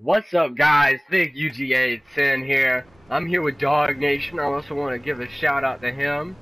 What's up guys, Big UGA 10 here. I'm here with Dog Nation. I also want to give a shout out to him.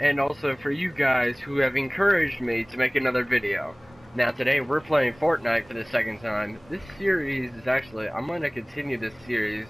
And also for you guys who have encouraged me to make another video. Now today we're playing Fortnite for the second time. This series is actually, I'm going to continue this series.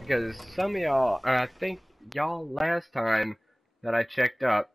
Because some of y'all, I think y'all last time that I checked up,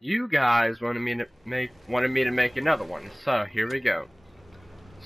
you guys wanted me to make wanted me to make another one. So here we go.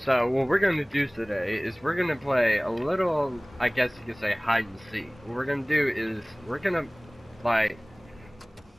So what we're going to do today is we're going to play a little, I guess you could say hide and seek. What we're going to do is we're going to like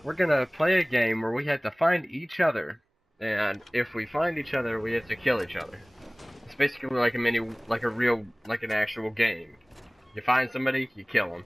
we're going to play a game where we have to find each other and if we find each other we have to kill each other. It's basically like a mini like a real like an actual game. You find somebody, you kill them.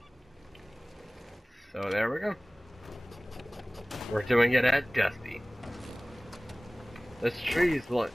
So there we go. We're doing it at Dusty. This tree's look.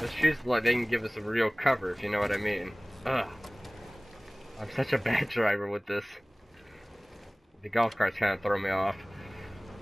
This tree's like they can give us a real cover if you know what I mean. Ugh. I'm such a bad driver with this. The golf carts kind of throw me off.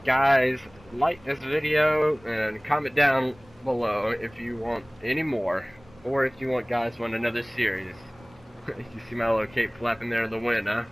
Guys, like this video and comment down below if you want any more. Or if you want guys want another series. you see my little cape flapping there in the wind, huh?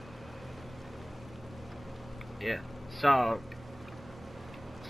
Yeah. So,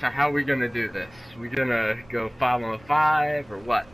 so how are we gonna do this? We gonna go five on five or what?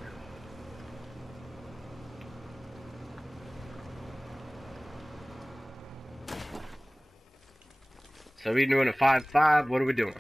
So we doing a five five? What are we doing?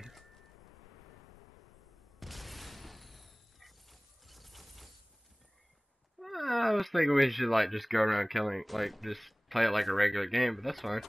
Uh, I was thinking we should like just go around killing, like just play it like a regular game, but that's fine.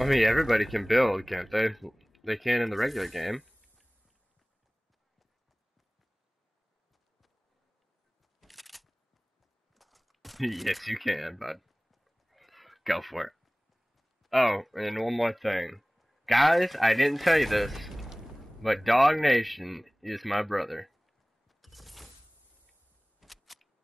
I mean, everybody can build, can't they? They can in the regular game. yes, you can, bud. Go for it. Oh, and one more thing. Guys, I didn't tell you this, but Dog Nation is my brother.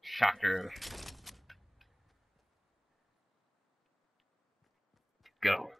Shocker. Go.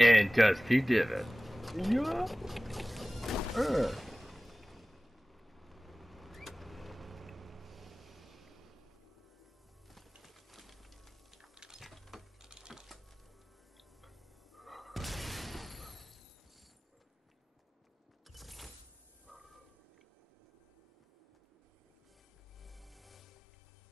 And does he did it? Yeah. Uh.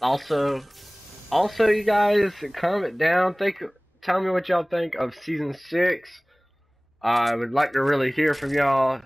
Also, also, you guys, comment down. Think, tell me what y'all think of season six. I would like to really hear from y'all.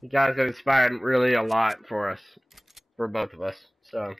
You guys have inspired really a lot for us, for both of us. So.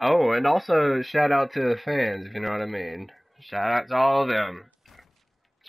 Oh, and also shout out to the fans, if you know what I mean. Shout out to all of them.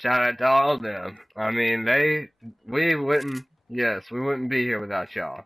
Shout out to all of them. I mean, they, we wouldn't, yes, we wouldn't be here without y'all.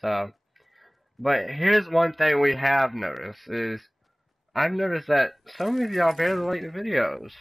So, but here's one thing we have noticed is, I've noticed that some of y'all barely like the videos.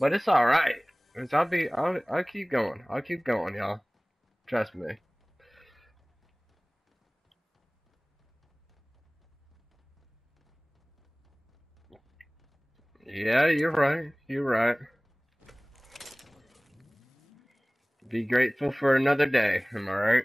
But it's alright. Cause I'll be, I'll, I'll keep going. I'll keep going, y'all. Trust me. Yeah, you're right. You're right. Be grateful for another day. Am I right?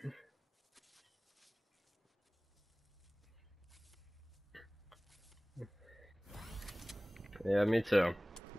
Yeah, me too.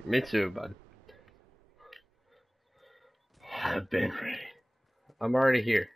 Me too, bud. I've been ready. I'm already here.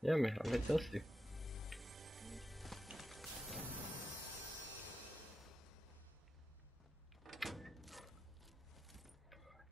Yeah, man, I'm at Dusty.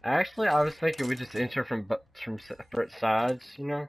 Actually, I was thinking we just enter from from separate sides, you know?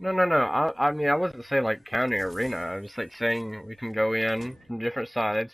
No, no, no. I, I mean, I wasn't saying like county arena. I was like saying we can go in from different sides.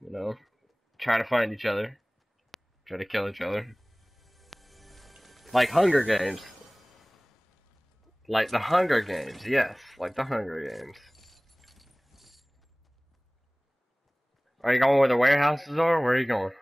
You know, try to find each other, try to kill each other, like Hunger Games. Like the Hunger Games, yes, like the Hunger Games. Are you going where the warehouses are? Where are you going?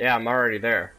Yeah, I'm already there.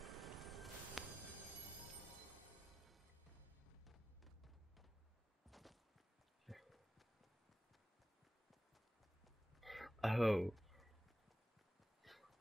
Oh.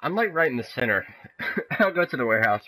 I'm like right in the center. I'll go to the warehouse.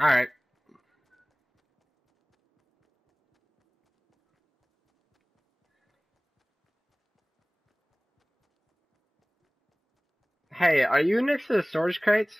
Alright. Hey, are you next to the storage crates?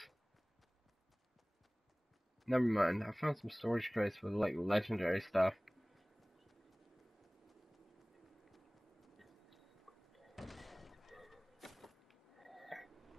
Never mind. I found some storage crates with like legendary stuff.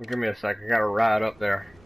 Give me a sec. I gotta ride up there.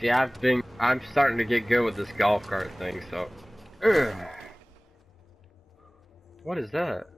See, I've been. I'm starting to get good with this golf cart thing, so. Ugh. What is that?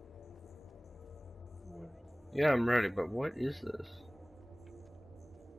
Yeah, I'm ready, but what is this?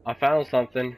I found something.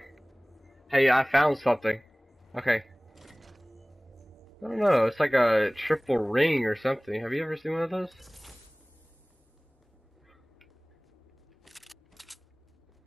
Hey, I found something. Okay. I don't know, it's like a triple ring or something. Have you ever seen one of those?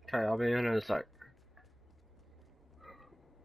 Okay, I'll be in a sec.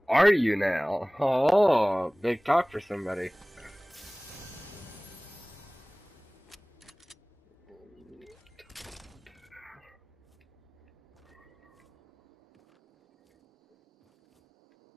Are you now? Oh, big talk for somebody.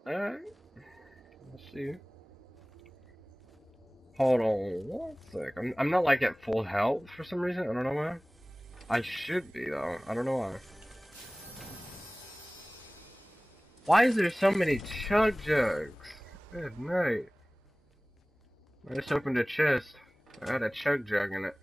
Alright. Let's see. Hold on one sec. I'm, I'm not like at full health for some reason. I don't know why. I should be though. I don't know why. Why is there so many chug jugs? Good night. I just opened a chest. I had a chug jug in it.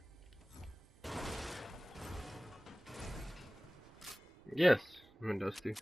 Yes, I'm in Dusty.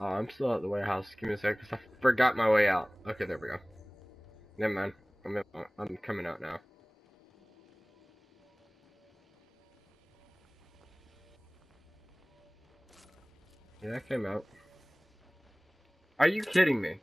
Oh, I'm still at the warehouse. Give me a sec, because I forgot my way out. Okay, there we go. Never mind. I'm, in, I'm coming out now. Yeah, I came out. Are you kidding me?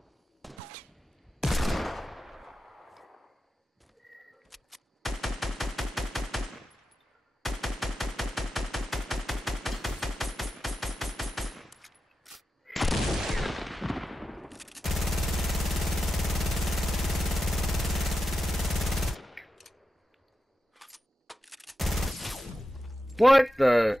What the?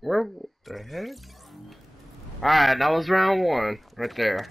Where the heck? Alright, that was round one, right there.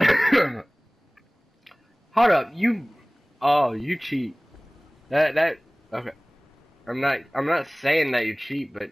Hold up, you... Oh, you cheat. That, that... Okay. I'm not, I'm not saying that you cheat, but...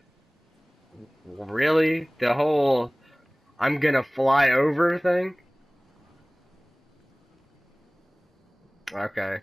Really? The whole... I'm gonna fly over thing? Okay.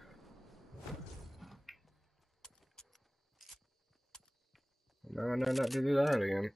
No, no, not to do that again.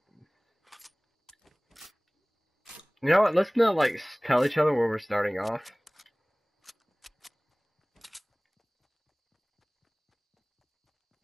You know what? Let's not like tell each other where we're starting off.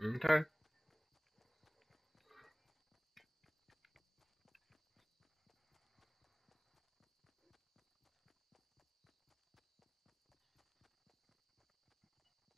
Okay.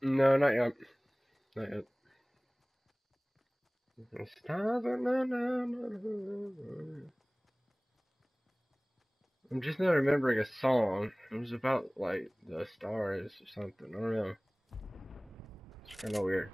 No, not yet. Not yet. The stars are na na na na. I'm just not remembering a song. It was about like the stars or something. I don't know. It's kind of weird.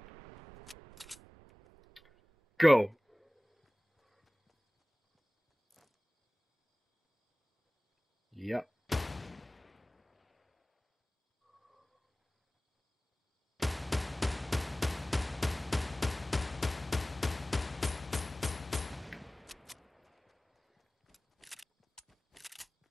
Go. Yep.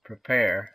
Prepare.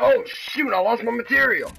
Oh shoot, I lost my material!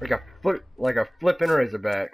Like a foot, like a flipping razorback.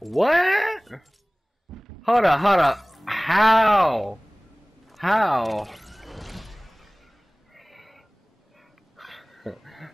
What? Hold up, hold up. How? How?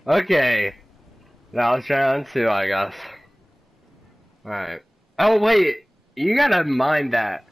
okay. Now let's try on two, I guess. Alright. Oh, wait. You gotta mind that.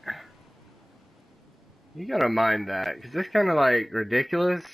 You gotta mind that. Because this kind of, like, ridiculous.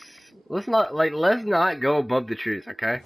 Let's not, like, let's not go above the trees, okay?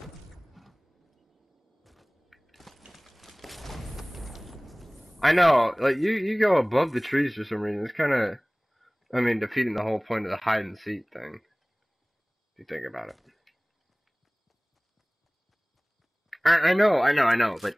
I know, like you you go above the trees for some reason. It's kind of, I mean, defeating the whole point of the hide and seek thing. If you think about it. I, I know, I know, I know, but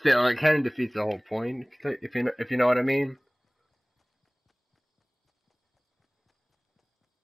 still, it kind of defeats the whole point. If you if you know what I mean.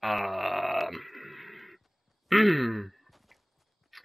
Um,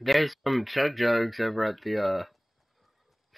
there's some chug jugs over at the uh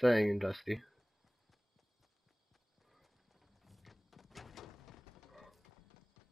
thing, Dusty.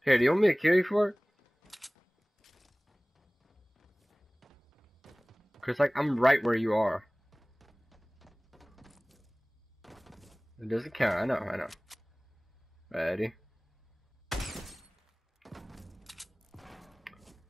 Here, do you want me to kill you for it? Cause like I'm right where you are. It doesn't count. I know. I know. Ready?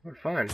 We're fine.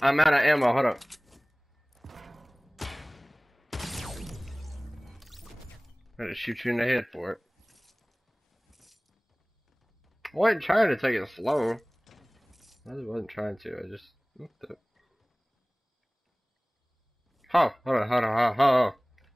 I'm out of ammo. Hold up. I'm gonna shoot you in the head for it. I wasn't trying to take it slow. I just wasn't trying to. I just. What the? Huh, hold on, hold on, hold on,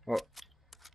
hold on.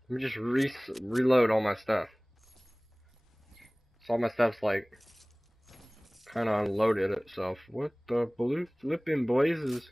Let me just re reload all my stuff. So all my stuff's like kind of unloaded itself. What the blue flipping blazes?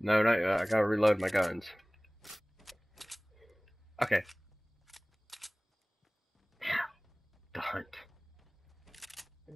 No, not yet. I gotta reload my guns. Okay. The hunt.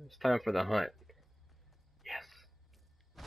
It's time for the hunt. Yes.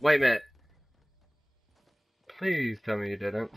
Wait a minute. Please tell me you didn't.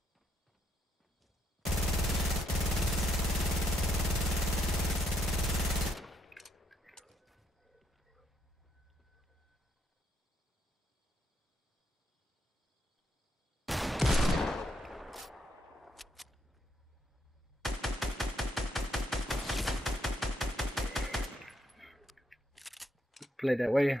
Play that way.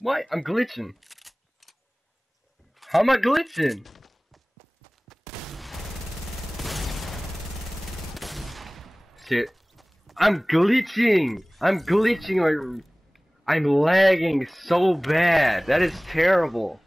Why? I'm glitching. How am I glitching? Shit. I'm glitching! I'm glitching. I'm lagging so bad. That is terrible.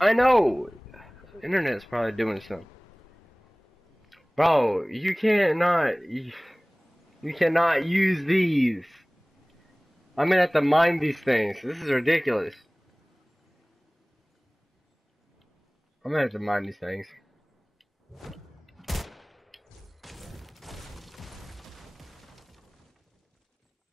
I know. Internet's probably doing something. Bro, you cannot, you, you cannot use these. I'm gonna have to mine these things. This is ridiculous. I'm gonna have to mine these things.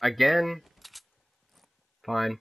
Again? Fine.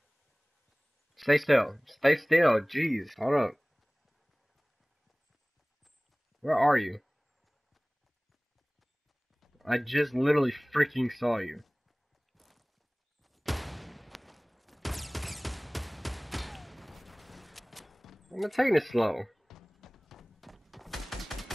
Stay still. Stay still. Jeez. Hold up. Where are you? I just literally freaking saw you. I'm not taking it slow.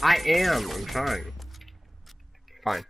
I am. I'm trying. Fine.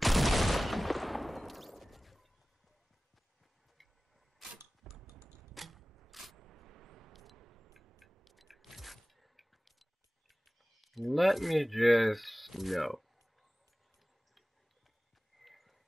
let me just, know.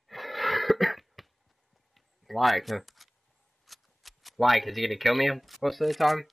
Why? Why? Because he gonna kill me most of the time?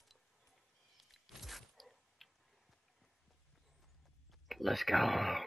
Let's go. I'm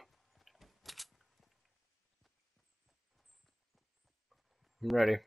ready.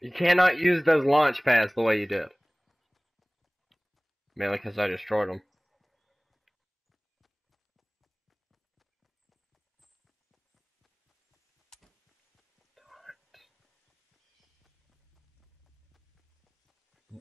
You cannot use those launch pads the way you did. Mainly because I destroyed them.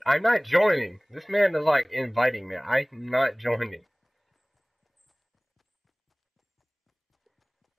I'm not joining. This man is like inviting me. I'm not joining.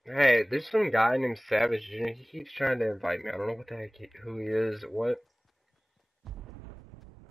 Hey, there's some guy named Savage. He keeps trying to invite me. I don't know what the heck he, who he is, what,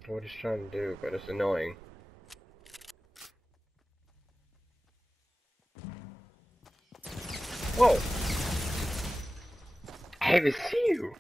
what he's trying to do, but it's annoying. Whoa! I haven't seen you.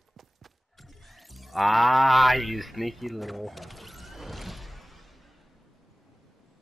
Ah, you sneaky little.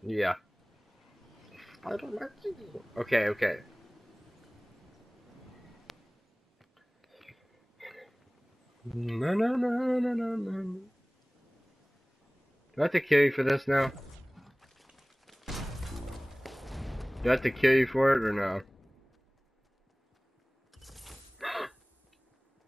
Yeah. I don't like you. Okay, okay. No, no, no, no, no, no. Do I have to kill you for this now? Do I have to kill you for it or no?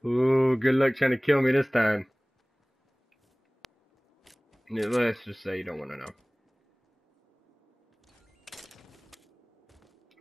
Ooh, good luck trying to kill me this time. Yeah, let's just say you don't want to know.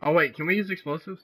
Oh wait, can we use explosives?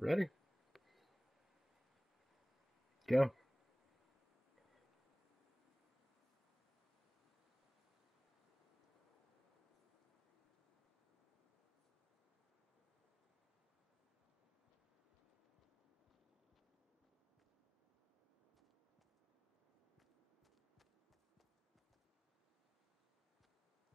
Ready? Go.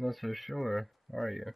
Not so sure, are you?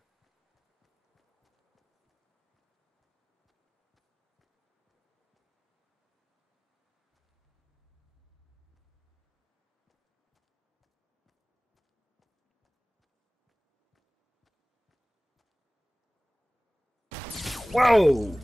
Whoa!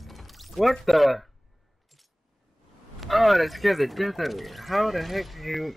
What the? Oh, that scared the death out of me. How the heck do you...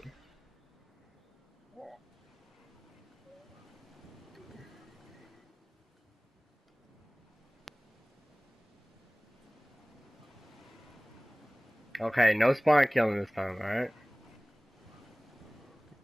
Okay, no spawn killing this time, alright?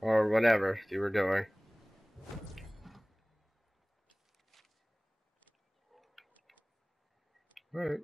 Or whatever you were doing. Alright.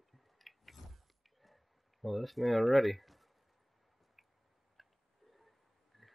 Well, this man ready.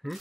Hmm?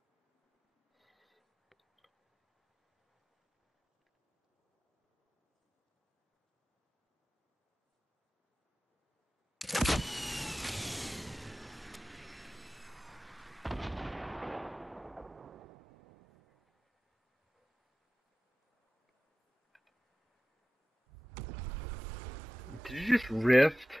Did you just rift?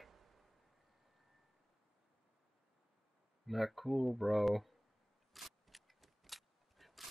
Not cool, bro.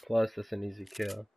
Plus, that's an easy kill.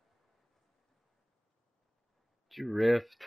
Did you rift?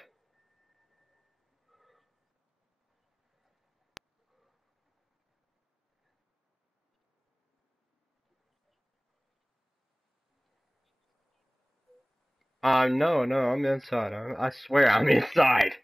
Uh, no, no, I'm inside. I, I swear I'm inside.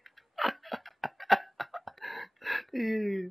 Oh,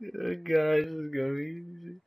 this is gonna be easy.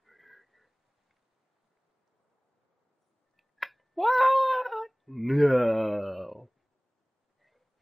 What? No.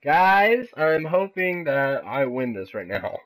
Guys, I'm hoping that I win this right now.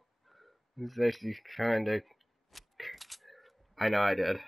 This is actually kind of... I know I did.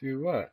Do what? Uh,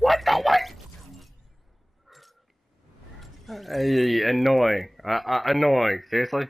what the what? Hey, annoying. Uh, uh, annoying. Seriously?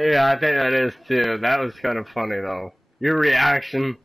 Yeah, I think that is too. That was kind of funny though. Your reaction.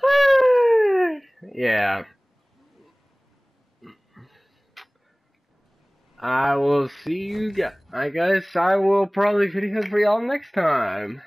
yeah. I will see you guys. I guess I will probably video for y'all next time.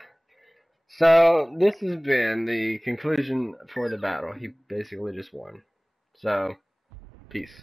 So, this has been the conclusion for the battle. He basically just won. So, peace.